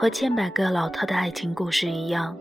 和千百个老套的爱情故事一样，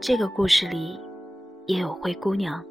这个故事里也有灰姑娘，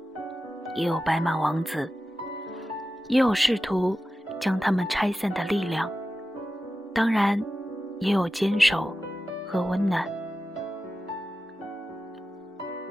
也有白马王子，也有试图将他们拆散的力量，当然，也有坚守和温暖。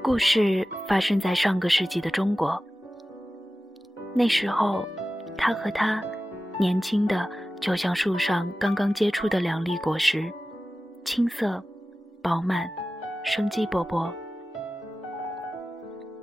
故事发生在上个世纪的中国。那时候，他和她年轻的就像树上刚刚结出的两粒果实，青涩、饱满、生机勃勃。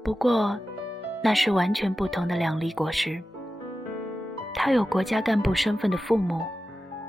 不过，那是完全不同的两粒果实。他有国家干部身份的父母，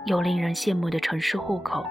有令人羡慕的城市户口，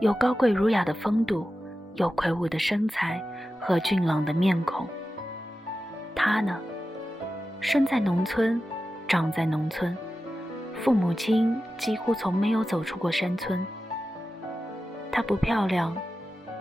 有高贵儒雅的风度，有魁梧的身材。和俊朗的面孔。他呢，生在农村，长在农村，父母亲几乎从没有走出过山村。她不漂亮，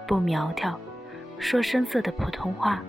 不苗条，说生涩的普通话。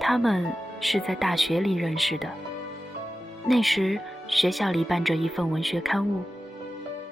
他们是在大学里认识的，那时学校里办着一份文学刊物，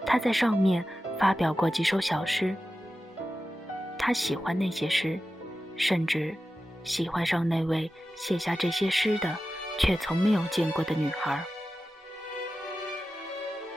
他在上面发表过几首小诗。他喜欢那些诗，甚至喜欢上那位写下这些诗的，却从没有见过的女孩。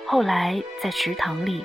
后来在食堂里，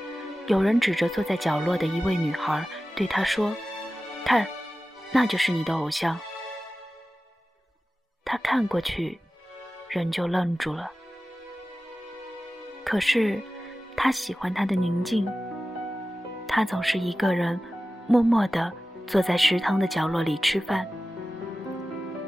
有人指着坐在角落的一位女孩，对他说：“看，那就是你的偶像。”他看过去，人就愣住了。可是，他喜欢她的宁静。他总是一个人。默默地坐在食堂的角落里吃饭。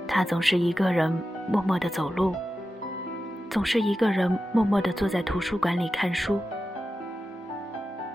他总是一个人默默地走路，总是一个人默默地坐在图书馆里看书。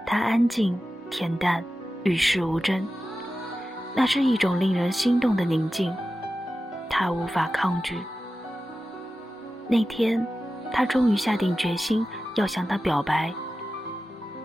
他安静、恬淡、与世无争，那是一种令人心动的宁静，他无法抗拒。那天，他终于下定决心要向她表白。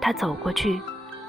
他走过去，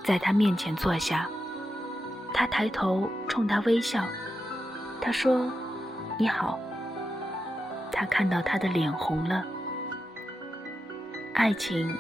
在她面前坐下。他抬头冲他微笑，他说：“你好。”他看到她的脸红了，爱情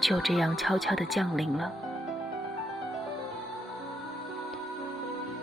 就这样悄悄的降临了。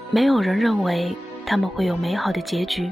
没有人认为他们会有美好的结局，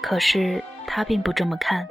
可是他并不这么看。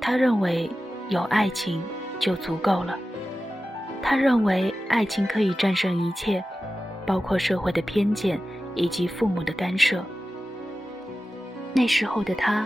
他认为有爱情就足够了，他认为爱情可以战胜一切。包括社会的偏见以及父母的干涉。那时候的他，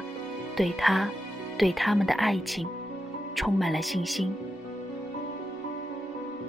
对他，对他们的爱情，充满了信心。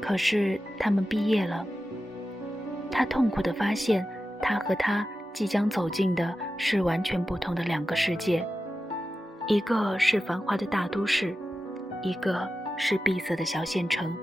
可是他们毕业了，他痛苦地发现，他和他即将走进的是完全不同的两个世界，一个是繁华的大都市，一个是闭塞的小县城，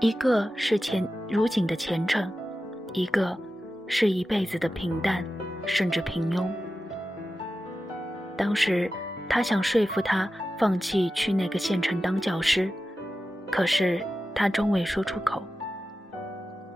一个是前如锦的前程。一个是一辈子的平淡，甚至平庸。当时他想说服他放弃去那个县城当教师，可是他终未说出口。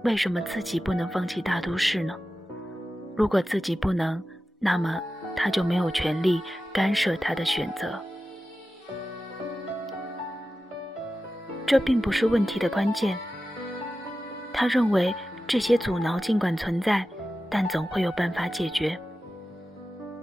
为什么自己不能放弃大都市呢？如果自己不能，那么他就没有权利干涉他的选择。这并不是问题的关键。他认为。这些阻挠尽管存在，但总会有办法解决。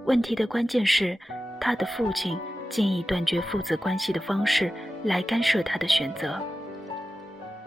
问题的关键是，他的父亲建议断绝父子关系的方式来干涉他的选择。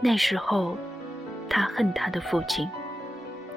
那时候，他恨他的父亲，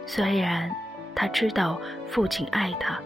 虽然他知道父亲爱他。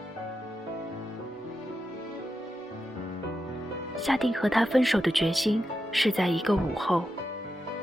下定和他分手的决心是在一个午后，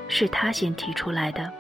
是他先提出来的。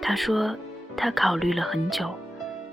他说：“他考虑了很久，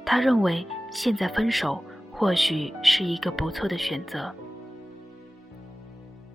他认为现在分手或许是一个不错的选择。”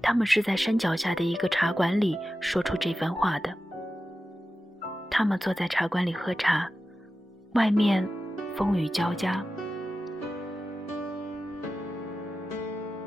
他们是在山脚下的一个茶馆里说出这番话的。他们坐在茶馆里喝茶，外面风雨交加。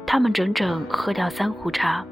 他们整整喝掉三壶茶，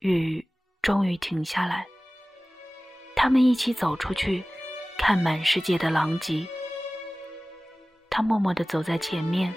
雨终于停下来。他们一起走出去。看满世界的狼藉，他默默地走在前面，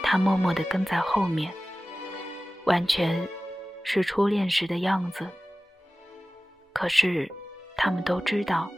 他默默地跟在后面，完全是初恋时的样子。可是，他们都知道，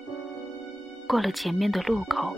过了前面的路口，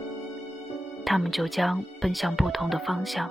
他们就将奔向不同的方向。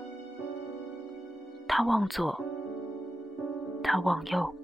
他往左，他往右。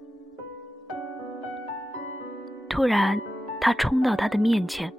突然，他冲到他的面前，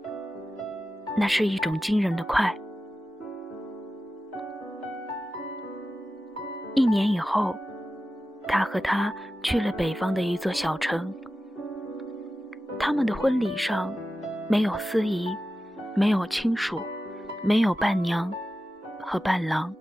那是一种惊人的快。一年以后，他和他去了北方的一座小城。他们的婚礼上，没有司仪，没有亲属，没有伴娘和伴郎，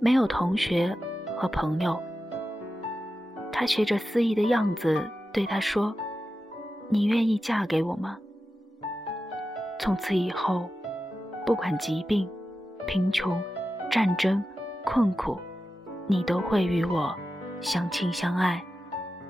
没有同学和朋友。他学着司仪的样子对他说：“你愿意嫁给我吗？”从此以后，不管疾病、贫穷、战争、困苦，你都会与我相亲相爱，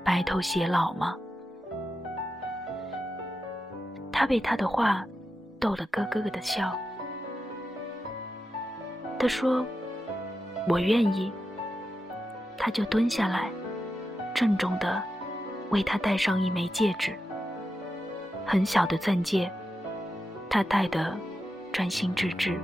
白头偕老吗？他被他的话逗得咯咯咯的笑。他说：“我愿意。”他就蹲下来，郑重的为他戴上一枚戒指，很小的钻戒，他戴得专心致志。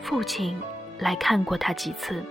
父亲来看过他几次，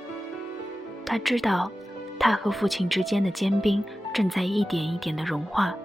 他知道他和父亲之间的坚冰。正在一点一点的融化。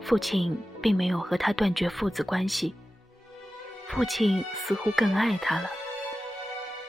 父亲并没有和他断绝父子关系，父亲似乎更爱他了。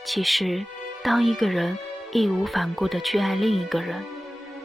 其实，当一个人义无反顾地去爱另一个人，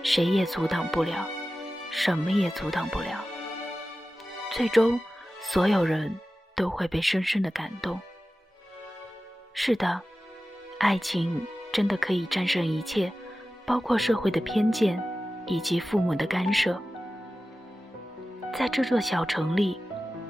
谁也阻挡不了，什么也阻挡不了。最终，所有人都会被深深的感动。是的，爱情真的可以战胜一切，包括社会的偏见。以及父母的干涉，在这座小城里，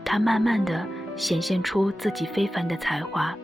他慢慢的显现出自己非凡的才华。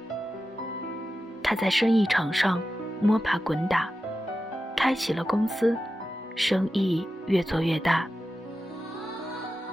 他在生意场上摸爬滚打，开启了公司，生意越做越大。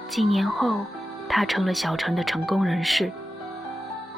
几年后，他成了小城的成功人士。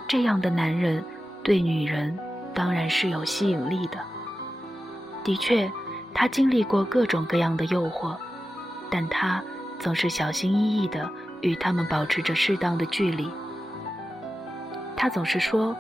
这样的男人对女人当然是有吸引力的。的确。他经历过各种各样的诱惑，但他总是小心翼翼地与他们保持着适当的距离。他总是说：“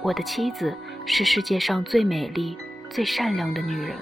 我的妻子是世界上最美丽、最善良的女人。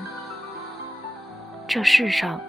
这世上，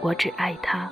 我只爱她。”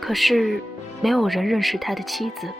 可是，没有人认识他的妻子。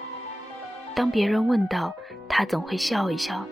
当别人问到，他总会笑一笑。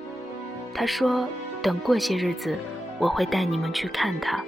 他说：“等过些日子。”我会带你们去看他。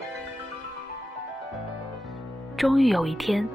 终于有一天，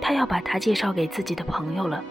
他要把他介绍给自己的朋友了。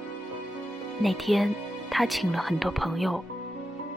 那天，他请了很多朋友，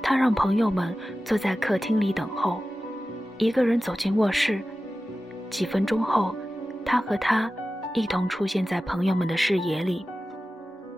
他让朋友们坐在客厅里等候，一个人走进卧室。几分钟后，他和他一同出现在朋友们的视野里，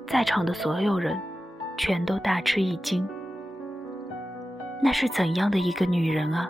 在场的所有人全都大吃一惊。那是怎样的一个女人啊！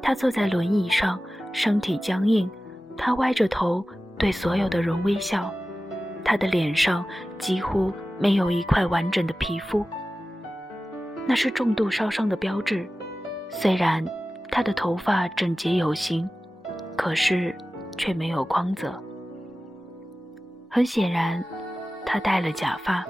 她坐在轮椅上，身体僵硬，她歪着头对所有的人微笑，她的脸上几乎没有一块完整的皮肤。那是重度烧伤的标志。虽然她的头发整洁有型，可是却没有光泽。很显然，她戴了假发，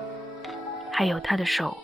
还有她的手。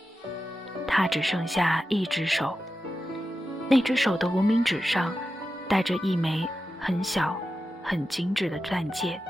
他只剩下一只手，那只手的无名指上戴着一枚很小、很精致的钻戒。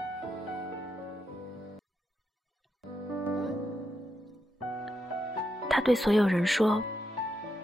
他对所有人说：“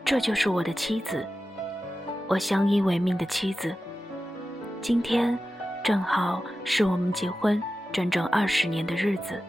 这就是我的妻子，我相依为命的妻子。今天正好是我们结婚整整二十年的日子。”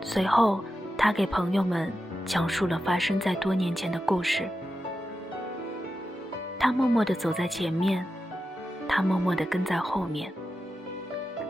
随后，他给朋友们。讲述了发生在多年前的故事。他默默地走在前面，他默默地跟在后面，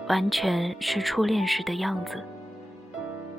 完全是初恋时的样子。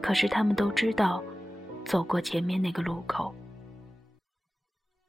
可是他们都知道，走过前面那个路口，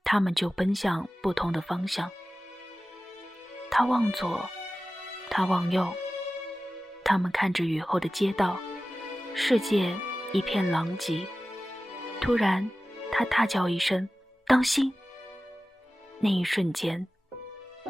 他们就奔向不同的方向。他往左，他往右，他们看着雨后的街道，世界一片狼藉。突然，他大叫一声：“当心！”那一瞬间，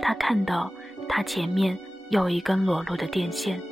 他看到他前面有一根裸露的电线，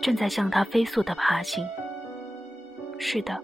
正在向他飞速的爬行。是的，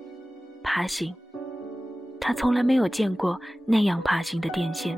爬行。他从来没有见过那样爬行的电线，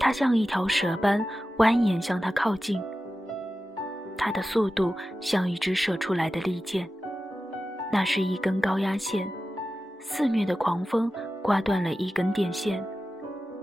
它像一条蛇般蜿蜒向他靠近。它的速度像一支射出来的利箭，那是一根高压线。肆虐的狂风刮断了一根电线，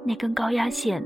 那根高压线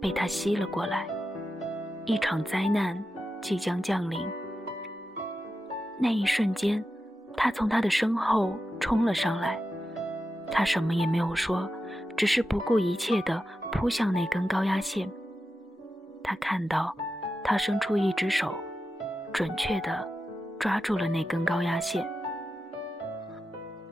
被他吸了过来。一场灾难即将降临。那一瞬间，他从他的身后冲了上来。他什么也没有说，只是不顾一切地扑向那根高压线。他看到，他伸出一只手，准确地抓住了那根高压线。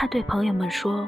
他对朋友们说：“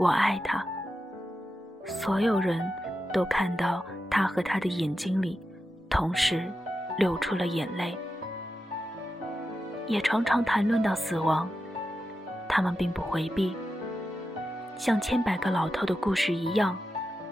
我爱他。”所有人都看到他和他的眼睛里同时流出了眼泪，也常常谈论到死亡。他们并不回避，像千百个老头的故事一样。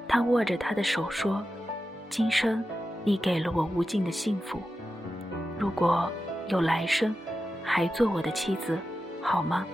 他握着他的手说：“今生，你给了我无尽的幸福。如果有来生，还做我的妻子，好吗？”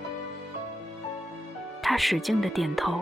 他使劲的点头，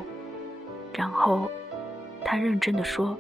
然后他认真的说：“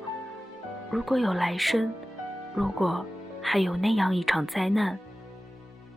如果有来生，如果还有那样一场灾难，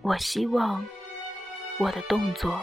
我希望我的动作。”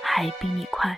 还比你快。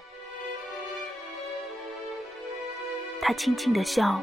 他轻轻的笑，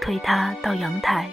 推他到阳台。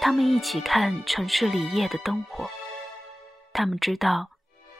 他们一起看城市里夜的灯火。他们知道，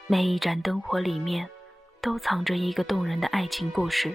每一盏灯火里面都藏着一个动人的爱情故事。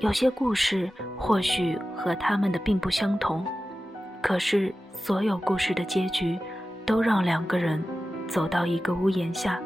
有些故事或许和他们的并不相同，可是所有故事的结局，都让两个人走到一个屋檐下，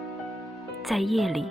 在夜里。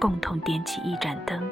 共同点起一盏灯，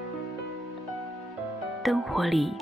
灯火里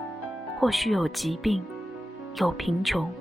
或许有疾病，有贫穷，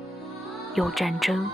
有战争，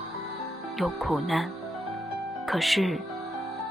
有苦难，可是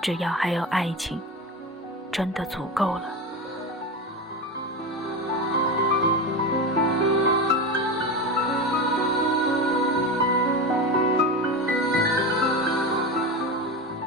只要还有爱情，真的足够了。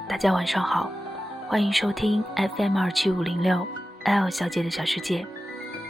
大家晚上好。欢迎收听 FM 二七五零六 L 小姐的小世界，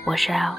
我是 L。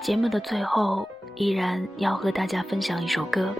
节目的最后，依然要和大家分享一首歌。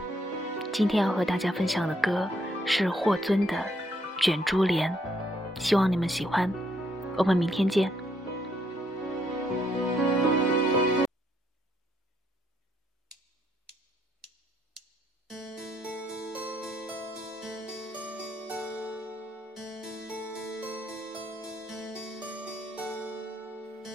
今天要和大家分享的歌是霍尊的《卷珠帘》，希望你们喜欢。我们明天见。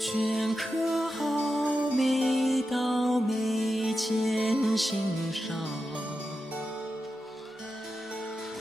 镌刻好眉间心上，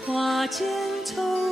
花间愁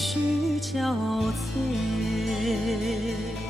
徐徐憔悴。